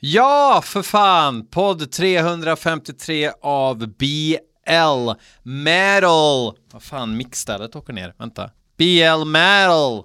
Ja, för fan! Podd 353 av BL Metal. Vad fan, mixstället åker ner. Vänta. BL Metal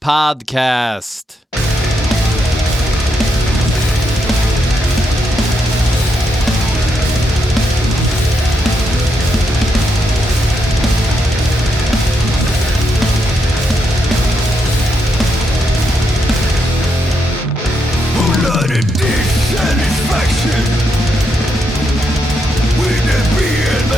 Podcast.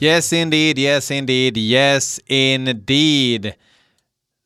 Yes indeed, yes indeed, yes indeed.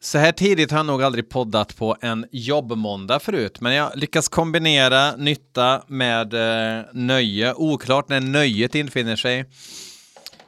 Så här tidigt har jag nog aldrig poddat på en jobbmåndag förut, men jag lyckas kombinera nytta med eh, nöje. Oklart när nöjet infinner sig.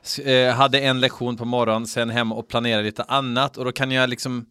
S eh, hade en lektion på morgonen, sen hem och planera lite annat och då kan jag liksom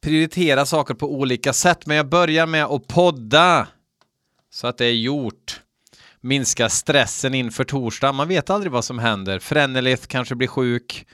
prioritera saker på olika sätt. Men jag börjar med att podda så att det är gjort minska stressen inför torsdag. Man vet aldrig vad som händer. Frenelith kanske blir sjuk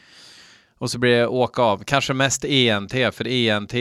och så blir det åka av. Kanske mest ENT, för ENT,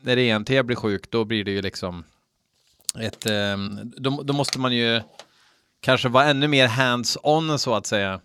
när ENT blir sjuk, då blir det ju liksom ett, ehm, då, då måste man ju kanske vara ännu mer hands-on så att säga.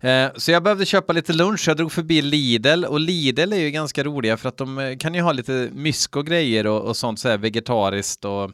Eh, så jag behövde köpa lite lunch, jag drog förbi Lidl och Lidl är ju ganska roliga för att de eh, kan ju ha lite mysko grejer och, och sånt så här vegetariskt och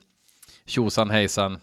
tjosan hejsan.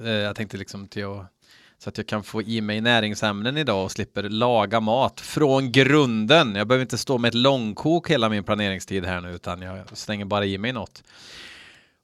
Eh, jag tänkte liksom till att så att jag kan få i mig näringsämnen idag och slipper laga mat från grunden. Jag behöver inte stå med ett långkok hela min planeringstid här nu utan jag slänger bara i mig något.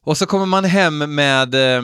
Och så kommer man hem med eh,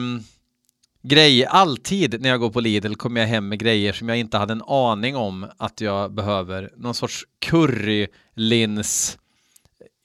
grejer. Alltid när jag går på Lidl kommer jag hem med grejer som jag inte hade en aning om att jag behöver. Någon sorts currylins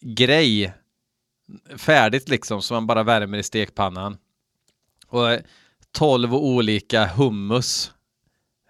grej färdigt liksom som man bara värmer i stekpannan. Och eh, 12 olika hummus.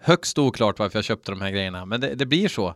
Högst oklart varför jag köpte de här grejerna, men det, det blir så.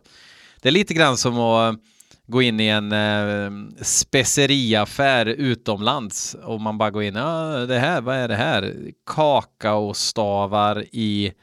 Det är lite grann som att eh, gå in i en eh, speceriaffär utomlands och man bara går in, ja det här, vad är det här? Kakaostavar i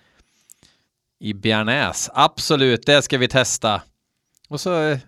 i bearnaise. Absolut, det ska vi testa. Och så eh,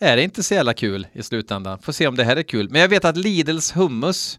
är det inte så jävla kul i slutändan. Får se om det här är kul. Men jag vet att Lidls hummus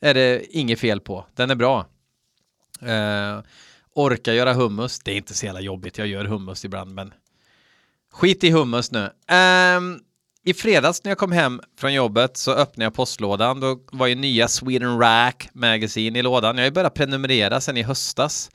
är det inget fel på. Den är bra. Eh, orka göra hummus. Det är inte så jävla jobbigt. Jag gör hummus ibland, men skit i hummus nu. Eh, I fredags när jag kom hem från jobbet så öppnade jag postlådan. Då var ju nya Sweden Rack Magazine i lådan. Jag har ju börjat prenumerera sedan i höstas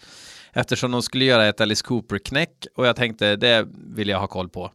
eftersom de skulle göra ett Alice Cooper-knäck och jag tänkte det vill jag ha koll på.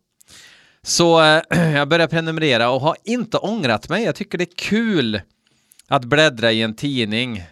Så eh, jag började prenumerera och har inte ångrat mig. Jag tycker det är kul att bläddra i en tidning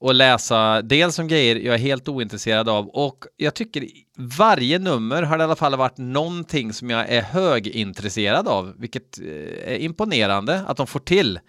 och läsa dels om grejer jag är helt ointresserad av och jag tycker varje nummer har det i alla fall varit någonting som jag är högintresserad av, vilket eh, är imponerande att de får till.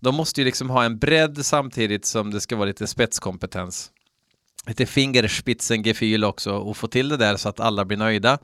De måste ju liksom ha en bredd samtidigt som det ska vara lite spetskompetens. Lite fingerspitzengefühl också och få till det där så att alla blir nöjda.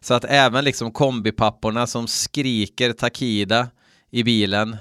Så att även liksom kombipapporna som skriker Takida i bilen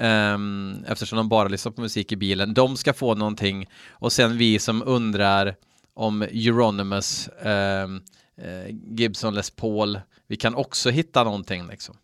Um, eftersom de bara lyssnar på musik i bilen. De ska få någonting och sen vi som undrar om Euronymous, um, uh, Gibson Les Paul, vi kan också hitta någonting liksom.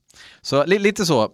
Så li lite så.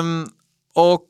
Um, och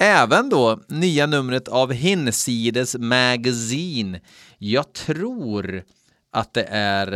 även då nya numret av Hinsides Magazine. Jag tror att det är,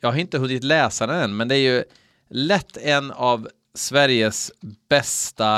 jag har inte hunnit läsa den än, men det är ju lätt en av Sveriges bästa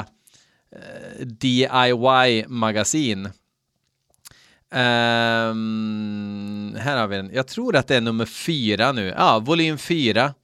eh, DIY-magasin. Um, ehm, här har vi den. Jag tror att det är nummer fyra nu. Ja, volym fyra.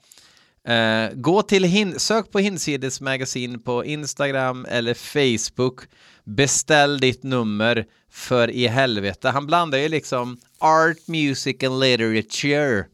Uh, gå till hin sök på Hinsides magasin på Instagram eller Facebook. Beställ ditt nummer för i helvete. Han blandar ju liksom art, music and literature.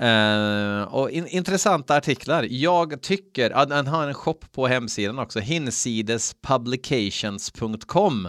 Uh, och in, intressanta artiklar. Jag tycker att den har en shop på hemsidan också, hinsidespublications.com.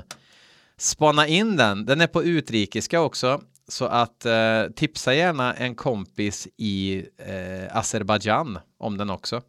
Spana in den. Den är på utrikiska också, så att uh, tipsa gärna en kompis i eh, uh, Azerbajdzjan om den också.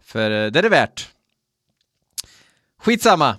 För uh, det är det värt. Skitsamma. Uh,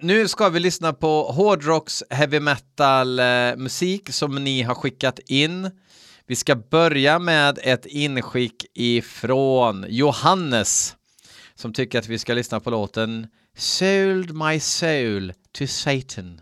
nu ska vi lyssna på hårdrocks heavy metal musik som ni har skickat in. Vi ska börja med ett inskick ifrån Johannes som tycker att vi ska lyssna på låten Sold My Soul to Satan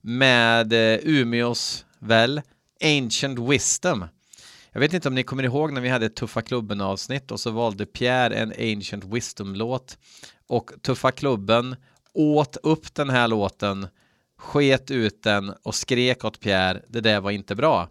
med eh, Umeås väl Ancient Wisdom. Jag vet inte om ni kommer ihåg när vi hade ett Tuffa klubben avsnitt och så valde Pierre en Ancient Wisdom-låt och Tuffa klubben åt upp den här låten, sket ut den och skrek åt Pierre, det där var inte bra.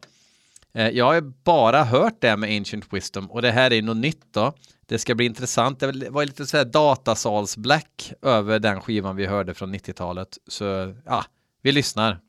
Eh, jag har bara hört det med Ancient Wisdom och det här är något nytt då. Det ska bli intressant. Det var lite sådär datasals-black över den skivan vi hörde från 90-talet. Så ja, vi lyssnar.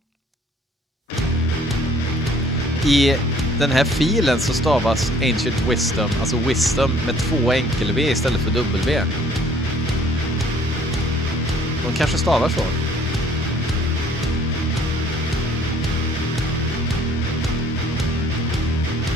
I den här filen så stavas Ancient Wisdom, alltså Wisdom med två enkel-V istället för W. De kanske stavar så.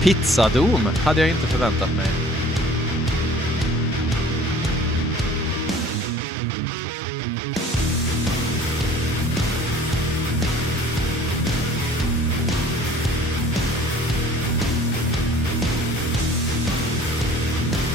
Pizzadom hade jag inte förväntat mig.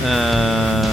Eh,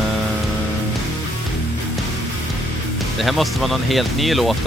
det här måste vara någon helt ny låt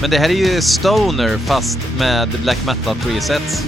Men det här är ju Stoner fast med black metal presets.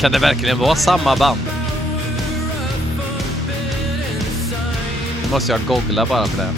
Kan det verkligen vara samma band? Nu måste jag googla bara för det.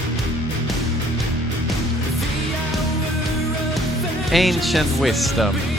Ancient Wisdom.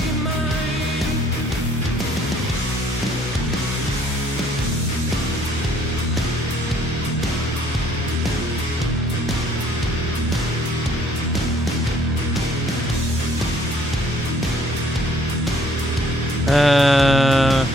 Uh...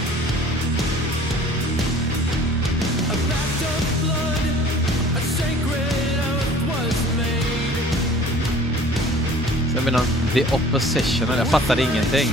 Sen blir någon The Opposition, jag fattade ingenting.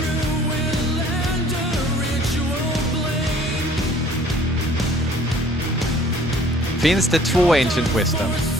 Finns det två Ancient Wisdom?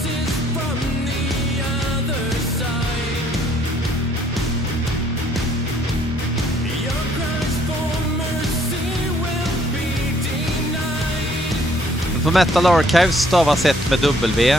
På Metal Archives stavas ett med W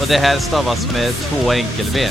och det här stavas med två enkel-V.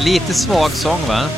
Lite svag sång va?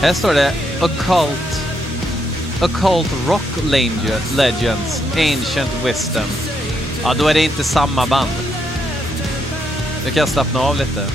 Här står det Occult Occult Rock Legends Ancient Wisdom. Ja, då är det inte samma band. Nu kan jag slappna av lite.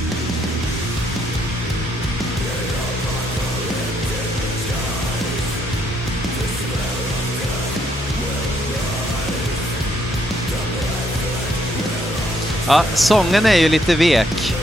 Ja, sången är ju lite vek.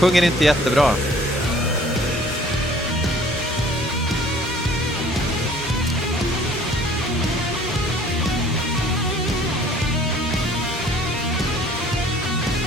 Sjunger inte jättebra.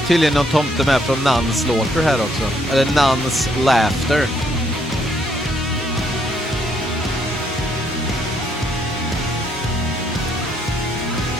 Tydligen någon tomte med från Nuns Laughter här också. Eller Nuns Laughter.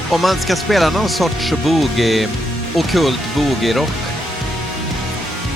Om man ska spela någon sorts boogie, okult boogie-rock.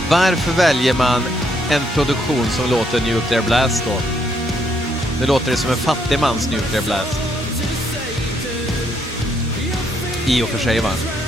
Varför väljer man en produktion som låter Nuclear Blast då? Nu låter det som en fattig mans Nuclear Blast. I och för sig va?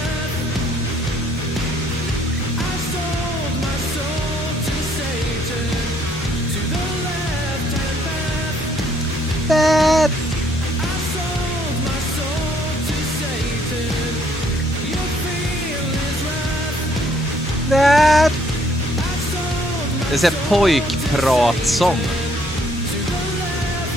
Det är såhär pojkpratsång.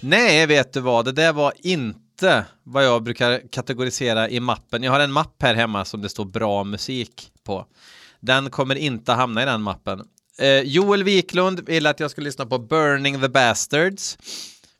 Nej, vet du vad? Det där var inte vad jag brukar kategorisera i mappen. Jag har en mapp här hemma som det står bra musik på. Den kommer inte hamna i den mappen. Eh, Joel Wiklund vill att jag ska lyssna på Burning the Bastards.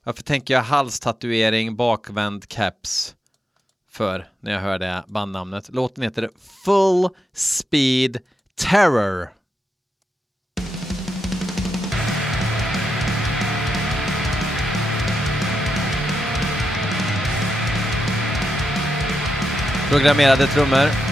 Varför tänker jag halstatuering, bakvänd caps? För när jag hör det bandnamnet. Låten heter Full Speed Terror. Programmerade trummor.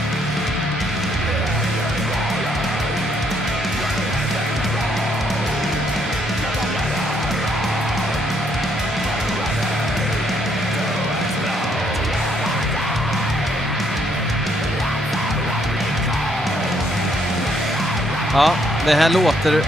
Ja, det här låter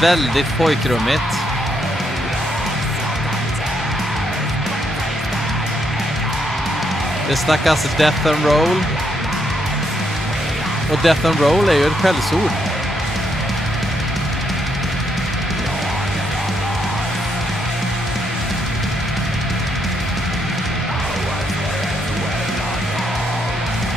väldigt pojkrummigt. Det snackas Death and Roll. Och Death and Roll är ju ett skällsord.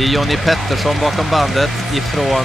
Det är Johnny Pettersson bakom bandet ifrån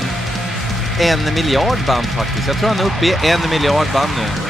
en miljard band faktiskt. Jag tror han är uppe i en miljard band nu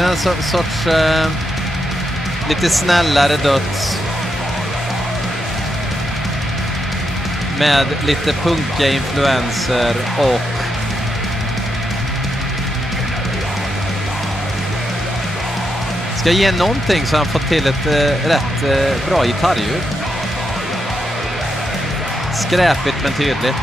det är en so sorts eh, lite snällare döds. Med lite punkiga influenser och Ska ge någonting så har han fått till ett eh, rätt eh, bra gitarrljud. Skräpigt men tydligt.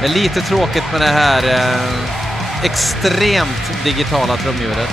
Det är lite tråkigt med det här eh, extremt digitala trumljudet.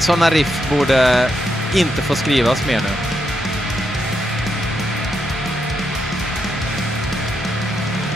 Sådana riff borde inte få skrivas mer nu.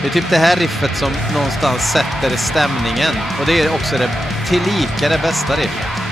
Det är typ det här riffet som någonstans sätter stämningen och det är också det tillika det bästa riffet.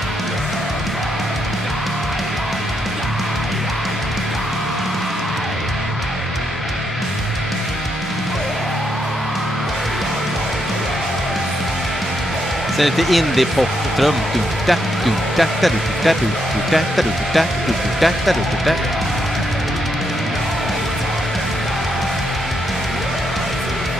Nästan lite indie-pop-trum.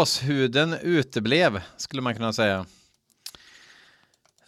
Gåshuden uteblev, skulle man kunna säga.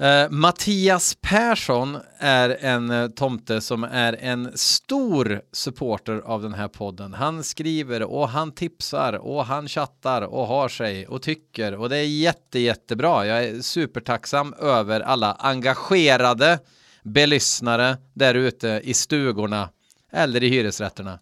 Uh, Mattias Persson är en uh, tomte som är en stor supporter av den här podden. Han skriver och han tipsar och han chattar och har sig och tycker och det är jätte, jättebra. Jag är supertacksam över alla engagerade belyssnare där ute i stugorna eller i hyresrätterna.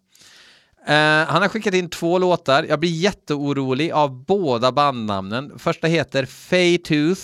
Eh, han har skickat in två låtar. Jag blir jätteorolig av båda bandnamnen. Första heter Faytooth,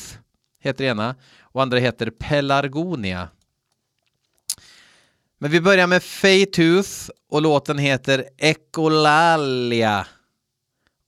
heter ena, och andra heter Pelargonia. Men vi börjar med Faytooth och låten heter Ecolalia.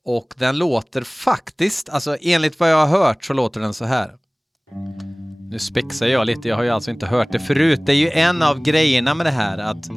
Och den låter faktiskt, alltså enligt vad jag har hört så låter den så här. Nu spexar jag lite, jag har ju alltså inte hört det förut. Det är ju en av grejerna med det här att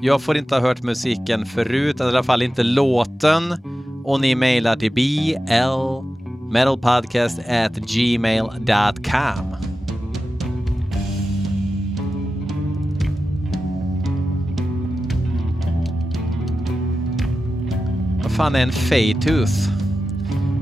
jag får inte ha hört musiken förut, eller i alla fall inte låten. Och ni mejlar till blmetalpodcastgmail.com. Vad fan är en Faytooth?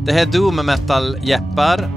Det här doom metal-jeppar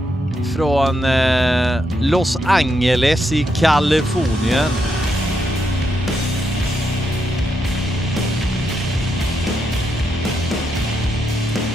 från eh, Los Angeles i Kalifornien.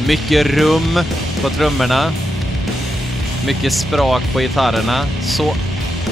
Mycket rum på trummorna. Mycket sprak på gitarrerna. Så,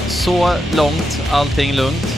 så långt, allting lugnt.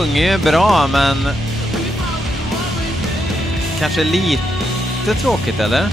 Sjunger ju bra, men kanske lite tråkigt, eller?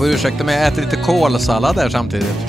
Får ursäkta mig, jag äter lite kålsallad där samtidigt.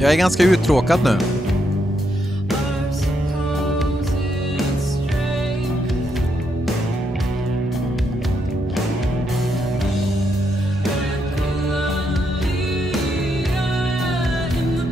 Jag är ganska uttråkad nu.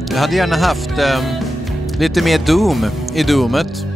Jag hade gärna haft eh, lite mer Doom i Doomet.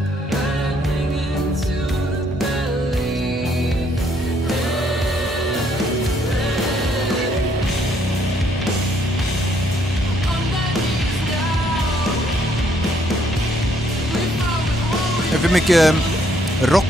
Det mycket eh, rock.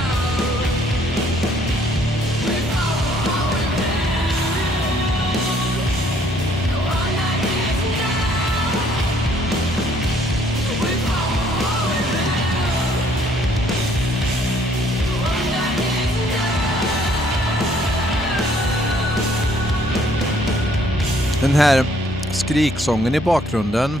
Den här skriksången i bakgrunden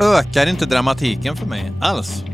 ökar inte dramatiken för mig alls.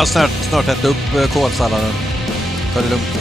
Jag har snart, snart ätit upp eh, kålsalladen. Ta det lugnt.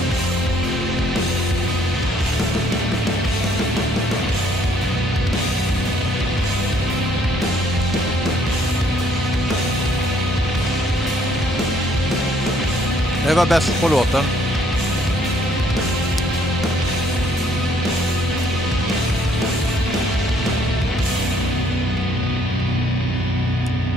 Det var bäst på låten.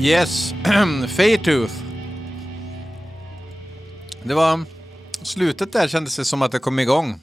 Yes, Faytooth. Det var... Slutet där kändes det som att det kom igång.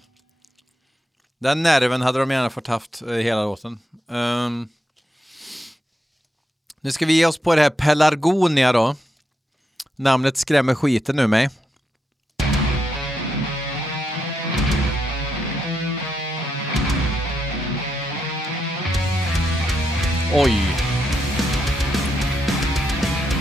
Den nerven hade de gärna fått haft eh, hela låten. Um, nu ska vi ge oss på det här Pelargonia då. Namnet skrämmer skiten ur mig. Oj.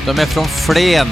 De är från Flen.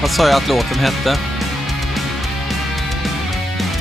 Vad sa jag att låten hette?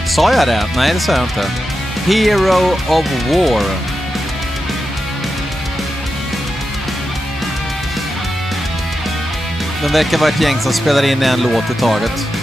Sa jag det? Nej, det sa jag inte. Hero of War. De verkar vara ett gäng som spelar in en låt i taget.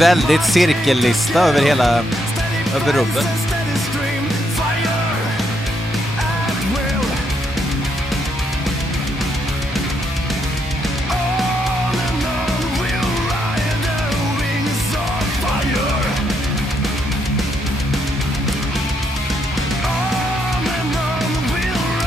Väldigt cirkellista över hela, över ride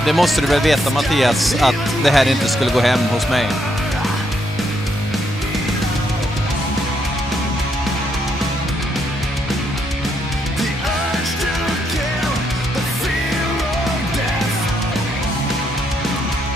Det måste du väl veta Mattias, att det här inte skulle gå hem hos mig.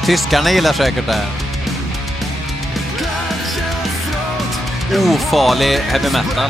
Tyskarna gillar säkert det här. Ofarlig heavy metal.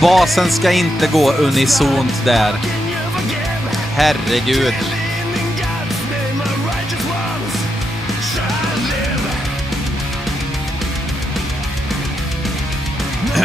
Basen ska inte gå unisont där. Herregud.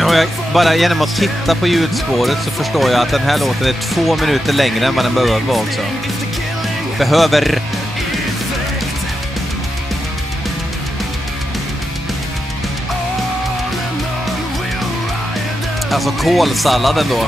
Eh, och jag, bara genom att titta på ljudspåret så förstår jag att den här låten är två minuter längre än vad den behöver vara också. Behöver. Alltså kolsalladen då.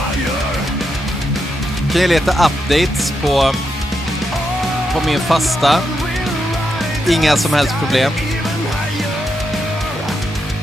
Kan jag leta updates på, på min fasta. Inga som helst problem.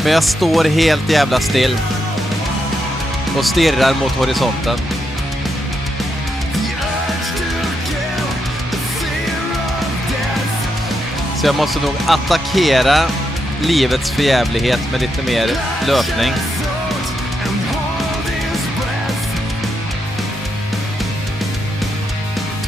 Men jag står helt jävla still. Och stirrar mot horisonten. Så jag måste nog attackera livets förjävlighet med lite mer löpning.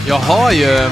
Jag har ju...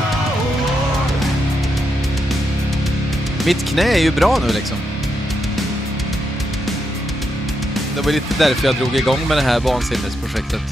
Mitt knä är ju bra nu liksom. Det var lite därför jag drog igång med det här vansinnesprojektet.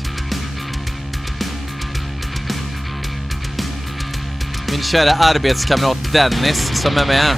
Min kära arbetskamrat Dennis som är med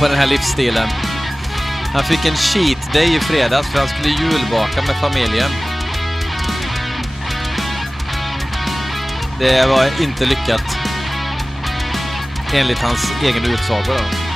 på den här livsstilen. Han fick en cheat day i fredags för han skulle julbaka med familjen. Det var inte lyckat. Enligt hans egen utsago då.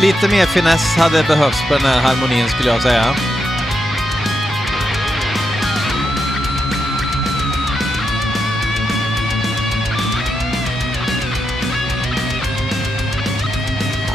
Lite mer finess hade behövts på den här harmonin skulle jag säga.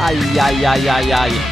Aj, aj, aj, aj, aj.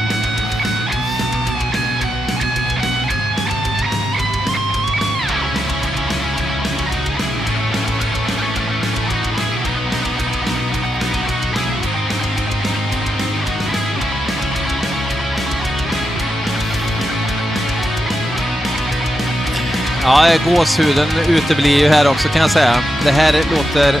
Ja, gåshuden uteblir ju här också kan jag säga. Det här låter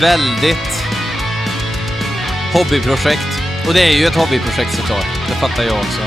väldigt hobbyprojekt. Och det är ju ett hobbyprojekt såklart. Det fattar jag också.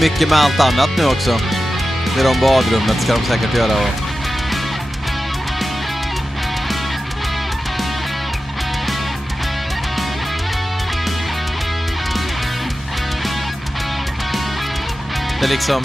Mycket med allt annat nu också. Det är de badrummet ska de säkert göra. Och... Det är liksom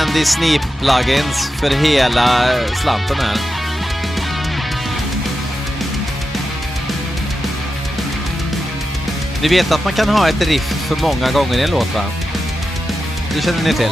Andy Sneap plugins för hela slanten här. Ni vet att man kan ha ett riff för många gånger i en låt va? Det känner ni till?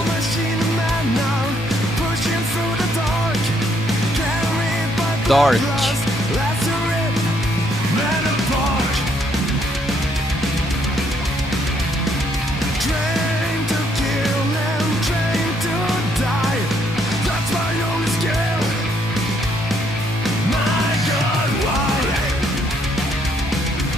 Dark.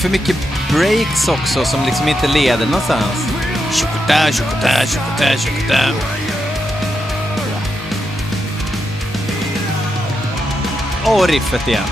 För mycket breaks också som liksom inte leder någonstans. Tjokotä, tjokotä, tjokotä, tjokotä. Och riffet igen.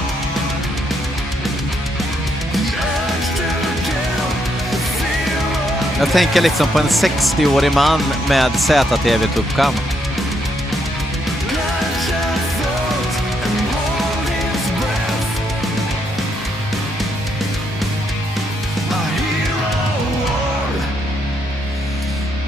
Jag tänker liksom på en 60-årig man med ZTV-tuppkam.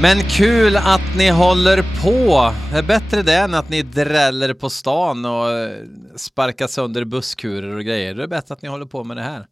Men kul att ni håller på. Det är bättre det än att ni dräller på stan och eh, sparkar sönder busskurer och grejer. Det är bättre att ni håller på med det här.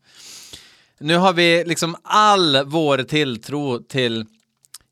Nu har vi liksom all vår tilltro till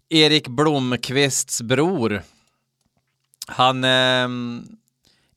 Erik Blomqvists bror. Han... Eh,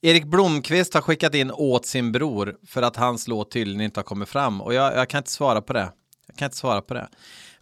Erik Blomqvist har skickat in åt sin bror för att hans låt tydligen inte har kommit fram och jag, jag kan inte svara på det. Jag kan inte svara på det.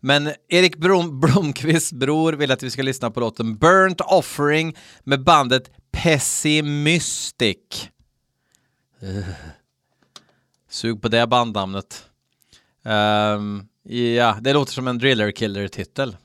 Men Erik Blom, Blomqvists bror vill att vi ska lyssna på låten Burnt Offering med bandet Pessimistic. Uh. Sug på det bandnamnet. Um, ja, det låter som en Driller Killer-titel.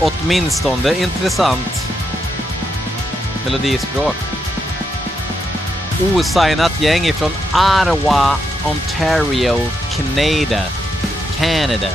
Åtminstone intressant melodispråk osignat gäng ifrån Ottawa, Ontario, Canada. Canada.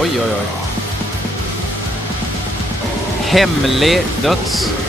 Oj, oj, oj. Hemlig döds.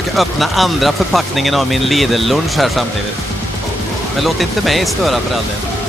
Försöker öppna andra förpackningen av min Lidl-lunch här samtidigt. Men låt inte mig störa för all del.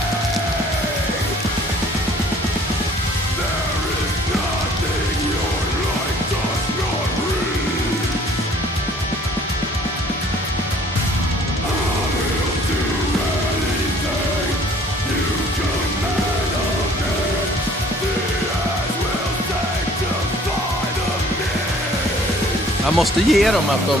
Måste ge dem att de...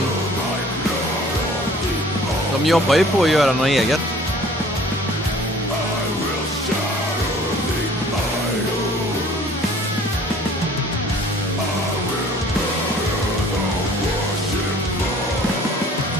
De jobbar ju på att göra något eget.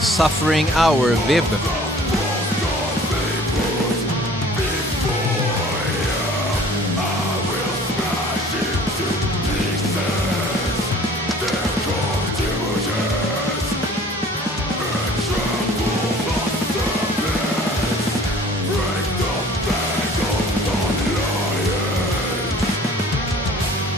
Suffering hour-vibb.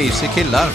Crazy killar.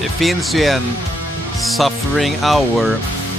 Det finns ju en Suffering Hour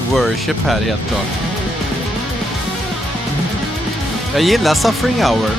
Worship här helt klart. Jag gillar Suffering Hour.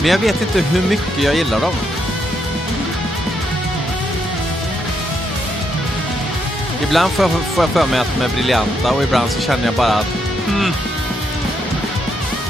Men jag vet inte hur mycket jag gillar dem. Ibland får jag, får jag för mig att de är briljanta och ibland så känner jag bara att mm,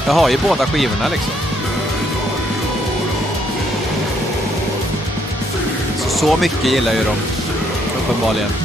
jag har ju båda skivorna liksom. Så, så mycket gillar ju dem uppenbarligen.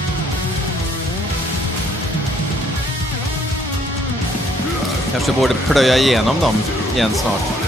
Kanske borde plöja igenom dem igen snart.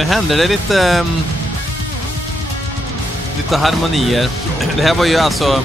Nu händer det lite... Ehm, lite harmonier. Det här var ju alltså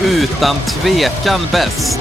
utan tvekan bäst.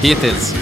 Hittills.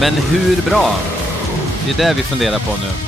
Men hur bra? Det är det vi funderar på nu.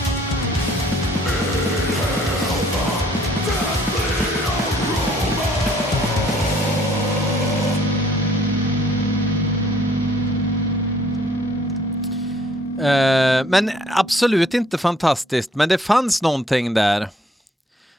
Eh, men absolut inte fantastiskt, men det fanns någonting där.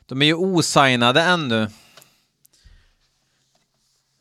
De är ju osignade ännu.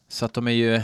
Så att de är ju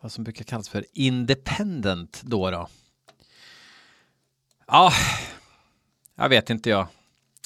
vad som brukar kallas för independent då. då. Ja, jag vet inte jag.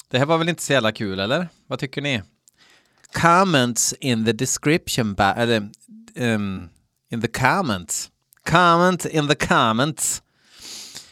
Det här var väl inte så jävla kul, eller? Vad tycker ni? Comments in the description, eller um, in the comments. Comment in the comments.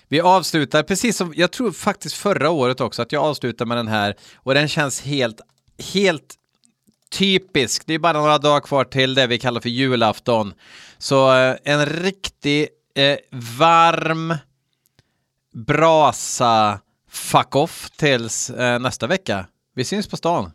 Vi avslutar precis som, jag tror faktiskt förra året också, att jag avslutar med den här och den känns helt, helt typisk. Det är bara några dagar kvar till det vi kallar för julafton. Så eh, en riktig eh, varm brasa fuck off tills eh, nästa vecka. Vi syns på stan.